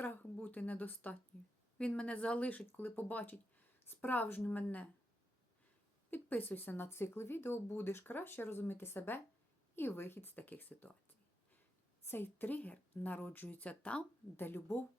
страх бути недостатньою. Він мене залишить, коли побачить справжню мене. Підписуйся на цикл відео, будеш краще розуміти себе і вихід з таких ситуацій. Цей тригер народжується там, де любов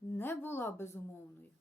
не була безумовною,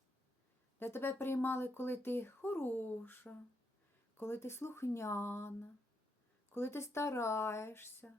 де тебе приймали, коли ти хороша, коли ти слухняна, коли ти стараєшся.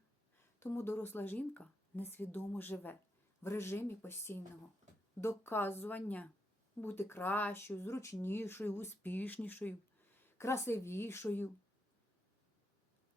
Тому доросла жінка несвідомо живе в режимі постійного доказування, бути кращою, зручнішою, успішнішою, красивішою,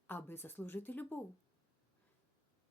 аби заслужити любов.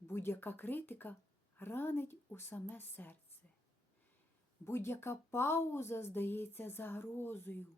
Будь-яка критика ранить у саме серце. Будь-яка пауза здається загрозою,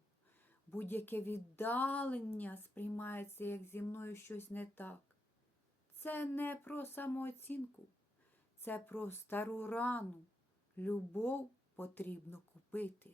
будь-яке віддалення сприймається як зі мною щось не так. Це не про самооцінку, це про стару рану. Любов потрібно купити.